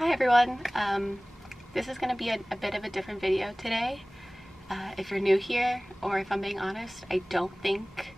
Hi everyone. Um, this is going to be a, a, bit of a different video today. Uh, if you're new here, or if I'm being honest, I don't think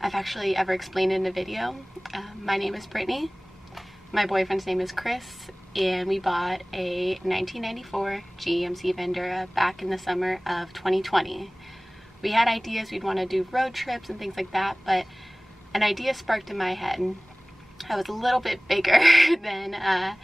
I've actually ever explained in a video. Uh, my name is Brittany. My boyfriend's name is Chris, and we bought a 1994 GMC Vandura back in the summer of 2020. We had ideas we'd want to do road trips and things like that, but an idea sparked in my head. And I was a little bit bigger than uh,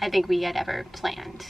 I think we had ever planned.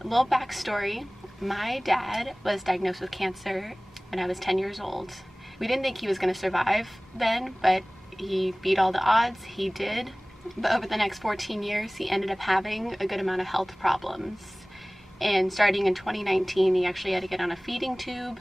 A little backstory my dad was diagnosed with cancer when I was 10 years old. We didn't think he was going to survive then, but he beat all the odds. He did. But over the next 14 years, he ended up having a good amount of health problems. And starting in 2019, he actually had to get on a feeding tube,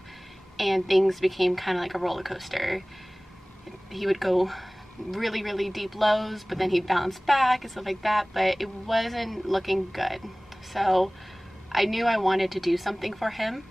and things became kind of like a roller coaster. He would go really, really deep lows, but then he bounced back and stuff like that, but it wasn't looking good. So I knew I wanted to do something for him.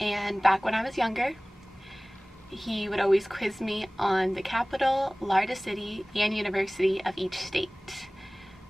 And back when I was younger, he would always quiz me on the capital, largest city, and university of each state.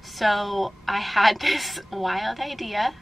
So I had this wild idea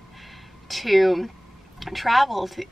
to travel to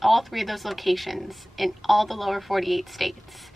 all three of those locations in all the lower 48 states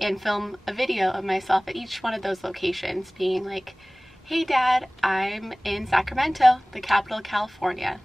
and film a video of myself at each one of those locations being like, hey dad, I'm in Sacramento, the capital of California,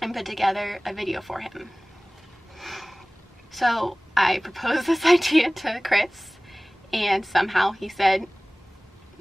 and put together a video for him. So I proposed this idea to Chris and somehow he said,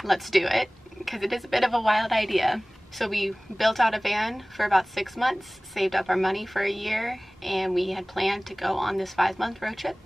let's do it because it is a bit of a wild idea. So we built out a van for about six months, saved up our money for a year, and we had planned to go on this five month road trip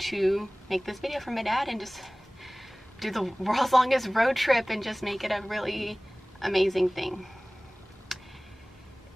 to make this video for my dad and just do the world's longest road trip and just make it a really amazing thing.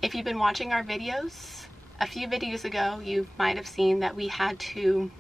If you've been watching our videos, a few videos ago you might have seen that we had to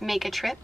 make a trip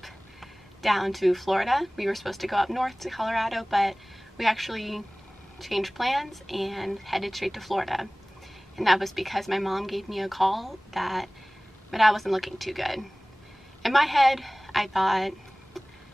down to Florida. We were supposed to go up north to Colorado, but we actually changed plans and headed straight to Florida. And that was because my mom gave me a call that my dad wasn't looking too good in my head, I thought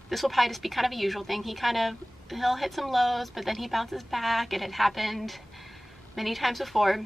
this will probably just be kind of a usual thing. He kind of, he'll hit some lows, but then he bounces back. It had happened many times before.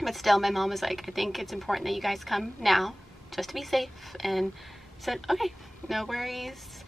But still, my mom was like, I think it's important that you guys come now, just to be safe. And said, okay, no worries.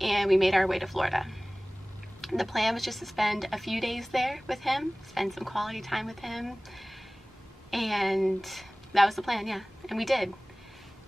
And we made our way to Florida. The plan was just to spend a few days there with him, spend some quality time with him. And that was the plan, yeah. And we did.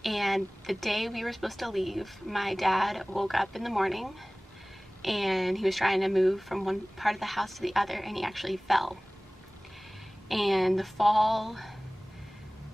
And the day we were supposed to leave, my dad woke up in the morning and he was trying to move from one part of the house to the other and he actually fell. And the fall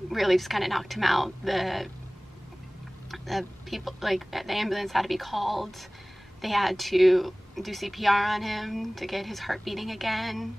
really just kind of knocked him out. The, the people, like the ambulance had to be called. They had to do CPR on him to get his heart beating again.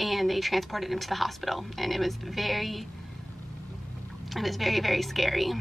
And they transported him to the hospital. And it was very, it was very, very scary.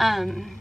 Um,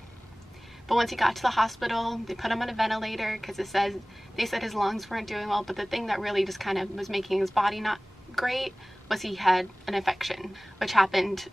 but once he got to the hospital, they put him on a ventilator because it says they said his lungs weren't doing well. But the thing that really just kind of was making his body not great was he had an infection, which happened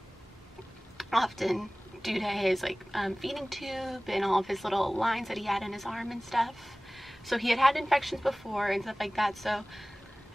often due to his like um, feeding tube and all of his little lines that he had in his arm and stuff. So he had had infections before and stuff like that. So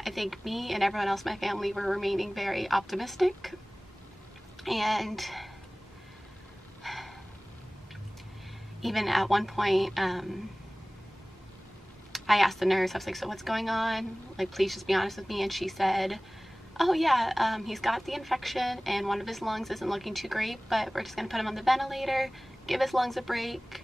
I think me and everyone else in my family were remaining very optimistic. And even at one point, um, I asked the nurse, I was like, so what's going on? Like, please just be honest with me. And she said, oh yeah, um, he's got the infection and one of his lungs isn't looking too great, but we're just going to put him on the ventilator, give his lungs a break,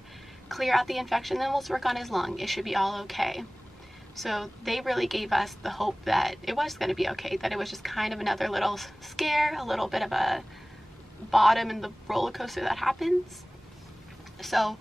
clear out the infection, then we'll work on his lung. It should be all okay. So they really gave us the hope that it was going to be okay, that it was just kind of another little scare, a little bit of a bottom in the roller coaster that happens. So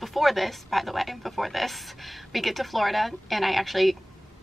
before this, by the way, before this, we get to Florida and I actually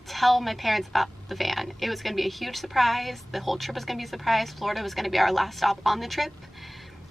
tell my parents about the van. It was going to be a huge surprise. The whole trip was going to be a surprise. Florida was going to be our last stop on the trip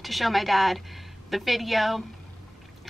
to show my dad the video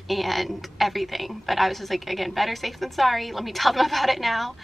and everything. But I was just like, again, better safe than sorry. Let me tell them about it now.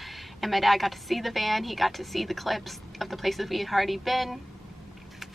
And my dad got to see the van. He got to see the clips of the places we had already been.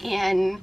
And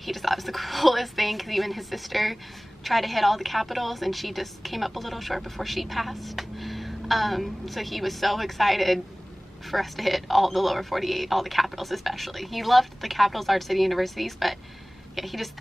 he just thought it was the coolest thing because even his sister tried to hit all the capitals and she just came up a little short before she passed. Um, so he was so excited for us to hit all the lower 48, all the capitals especially. He loved the capitals, large city universities, but yeah, he just,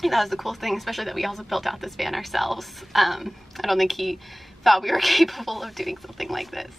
that was the cool thing, especially that we also built out this van ourselves. Um, I don't think he thought we were capable of doing something like this.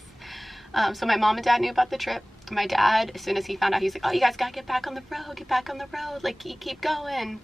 Um, so my mom and dad knew about the trip. My dad, as soon as he found out, he's like, oh, you guys gotta get back on the road, get back on the road, like keep, keep going.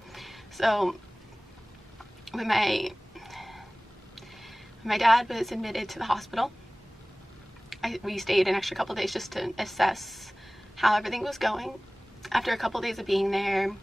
So when my, when my dad was admitted to the hospital, I, we stayed an extra couple days just to assess how everything was going. After a couple days of being there,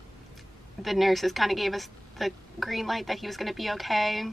the nurses kind of gave us the green light that he was to be okay.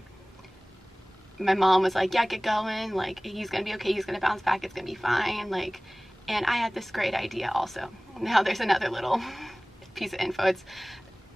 My mom was like, yeah, get going. Like, he's to be okay. He's to bounce back. It's to be fine. Like, and I had this great idea also. Now there's another little piece of info. It's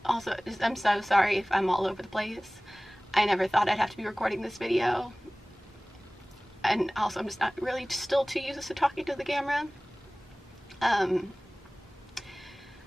also, I'm so sorry if I'm all over the place. I never thought I'd have to be recording this video and also I'm just not really still too used to talking to the camera. Um,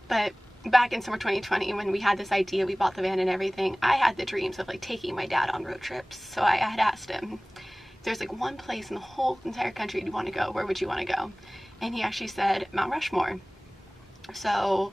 but back in summer 2020 when we had this idea, we bought the van and everything, I had the dreams of like taking my dad on road trips. So I had asked him, there's like one place in the whole entire country you want to go, where would you want to go? And he actually said Mount Rushmore. So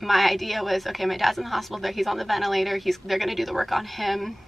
my idea was, okay, my dad's in the hospital there, he's on the ventilator, he's they're gonna do the work on him.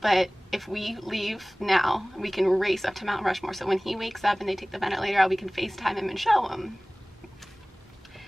But if we leave now, we can race up to Mount Rushmore. So when he wakes up and they take the ventilator out, we can FaceTime him and show him.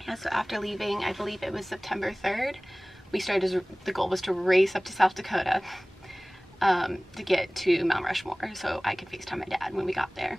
Yeah, so after leaving, I believe it was September 3rd, we started, the goal was to race up to South Dakota um, to get to Mount Rushmore so I could FaceTime my dad when we got there.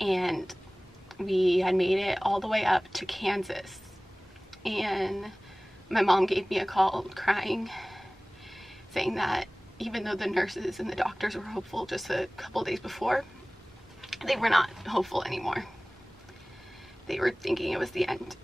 And we had made it all the way up to Kansas. And my mom gave me a call crying, saying that even though the nurses and the doctors were hopeful just a couple days before, they were not hopeful anymore. They were thinking it was the end.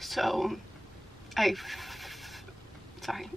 So I, sorry,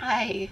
I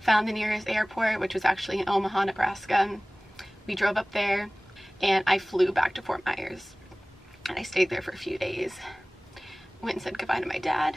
found the nearest airport, which was actually in Omaha, Nebraska. We drove up there and I flew back to Fort Myers and I stayed there for a few days. Went and said goodbye to my dad,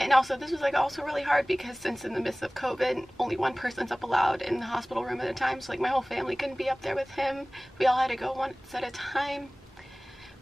and also this was like also really hard because since in the midst of COVID, only one person's up allowed in the hospital room at a time. So like my whole family couldn't be up there with him. We all had to go once at a time,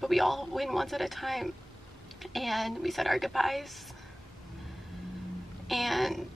but we all went once at a time and we said our goodbyes. And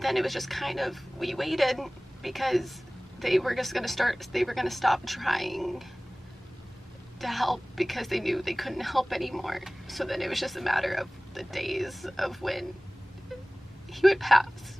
then it was just kind of, we waited because they were just to start, they were to stop trying to help because they knew they couldn't help anymore. So then it was just a matter of the days of when he would pass.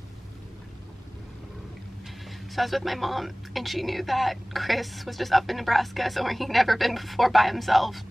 So I was with my mom and she knew that Chris was just up in Nebraska somewhere he'd never been before by himself.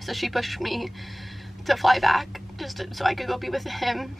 So she pushed me to fly back just to, so I could go be with him.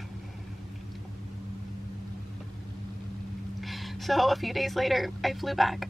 So a few days later I flew back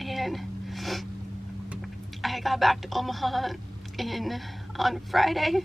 and I got back to Omaha in on Friday.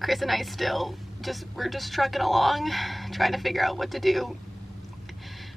Chris and I still just we're just trucking along, trying to figure out what to do.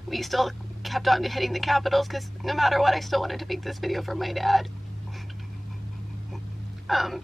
We still kept on hitting the capitals because no matter what, I still wanted to make this video for my dad. Um,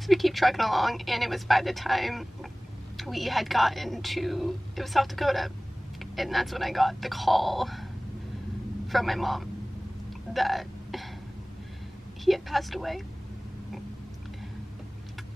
so we keep trucking along, and it was by the time we had gotten to it was South Dakota, and that's when I got the call from my mom that he had passed away.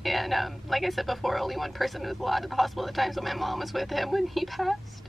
And um, like I said before, only one person was allowed at the hospital at the time, so my mom was with him when he passed.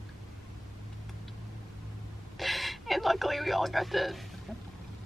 And luckily we all got to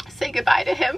say goodbye to him.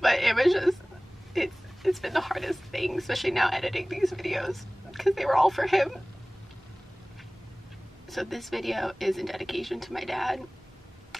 But it was just, it's, been the hardest thing, especially now editing these videos, because they were all for him. So this video is in dedication to my dad.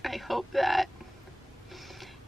I hope that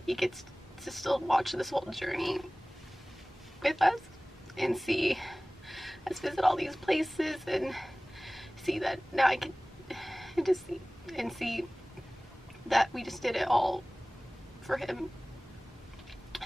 he gets to still watch this whole journey with us and see us visit all these places and see that now I can just see and see that we just did it all for him.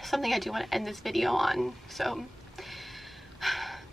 Something I do want to end this video on. So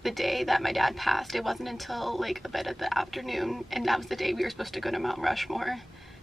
the day that my dad passed, it wasn't until like a bit of the afternoon, and that was the day we were supposed to go to Mount Rushmore.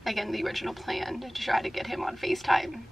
Again, the original plan to try to get him on FaceTime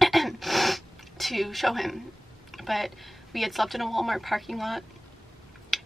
to show him but we had slept in a Walmart parking lot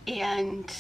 and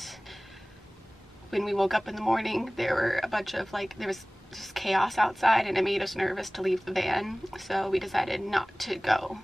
when we woke up in the morning there were a bunch of like there was just chaos outside and it made us nervous to leave the van so we decided not to go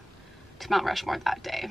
to Mount Rushmore that day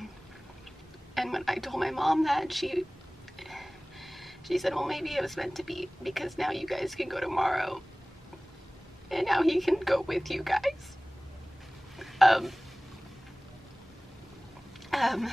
and when I told my mom that she she said well maybe it was meant to be because now you guys can go tomorrow and now he can go with you guys um um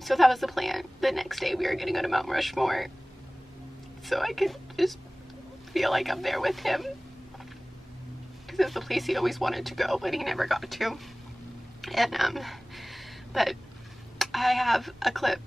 so that was the plan. The next day we were gonna go to Mount Rushmore so I could just feel like I'm there with him. Because it's the place he always wanted to go but he never got to. And um, but I have a clip.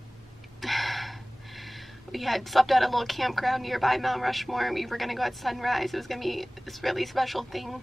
We had slept at a little campground nearby Mount Rushmore and we were gonna go at sunrise. It was gonna be this really special thing.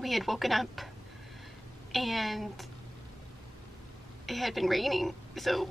We had woken up and it had been raining so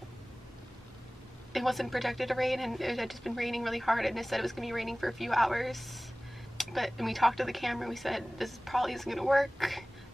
it wasn't projected to rain and it had just been raining really hard and it said it was gonna be raining for a few hours but and we talked to the camera we said this probably isn't gonna work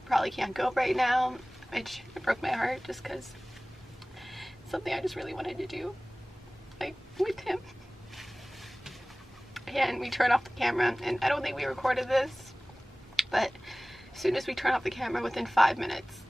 probably can't go right now which it broke my heart just because something I just really wanted to do like with him and we turned off the camera and I don't think we recorded this but as soon as we turned off the camera within five minutes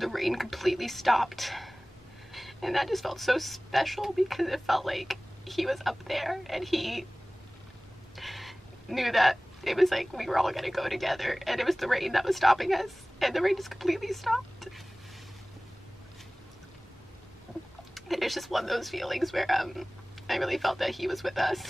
the rain completely stopped. And that just felt so special because it felt like he was up there and he knew that it was like we were all gonna go together and it was the rain that was stopping us and the rain just completely stopped. And it was just one of those feelings where um, I really felt that he was with us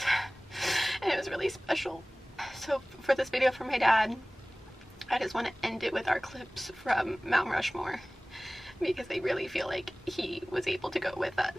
and it was really special. So for this video for my dad, I just want to end it with our clips from Mount Rushmore because they really feel like he was able to go with us.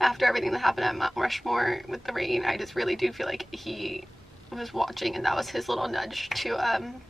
After everything that happened at Mount Rushmore with the rain, I just really do feel like he was watching and that was his little nudge to um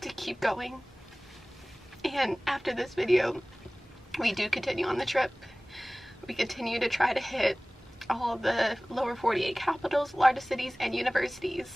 to keep going. And after this video, we do continue on the trip. We continue to try to hit all the lower 48 capitals, largest cities, and universities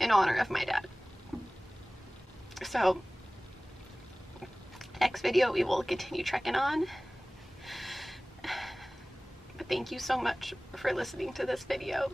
in honor of my dad. So next video we will continue trekking on. But thank you so much for listening to this video.